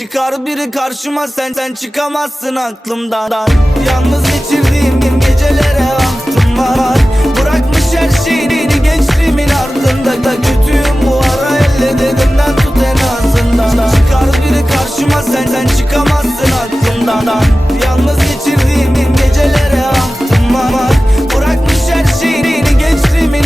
Çıkar biri karşıma sen sen çıkamazsın aklımdan. Yalnız geçirdiğim gün gecelere ahtım var. Bırakmış her şeyini gençliğimin ardında da Kötüyüm bu ara. Elle dedimden tut en azından. Çıkar biri karşıma sen sen çıkamazsın aklımdan. Yalnız geçirdiğim gün gecelere ahtım var. Bırakmış her şeyini gençliğimin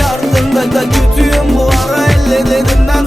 ardında da Kötüyüm bu ara. Elle dedimden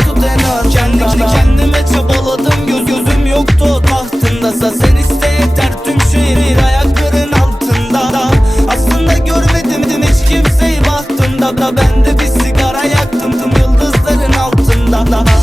tahtındasa Sen iste yeter tüm şehir ayakların altında da. Aslında görmedim hiç kimseyi baktığımda da. Ben de bir sigara yaktım tüm yıldızların altında da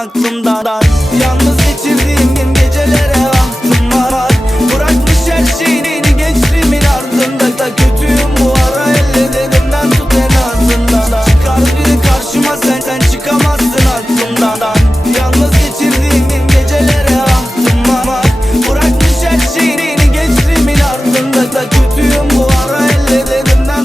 aklımdan Yalnız geçirdiğim gün gecelere ahtım var Bırakmış her şeyini gençliğimin ardında da Kötüyüm bu ara. Elle dedimden tut en azından Çıkar biri karşıma sen sen çıkamazsın aklımdan Yalnız geçirdiğim gün gecelere ahtım var Bırakmış her şeyini gençliğimin ardında da Kötüyüm bu ara. Elle dedimden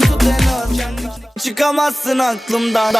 tut en az Çıkamazsın aklımdan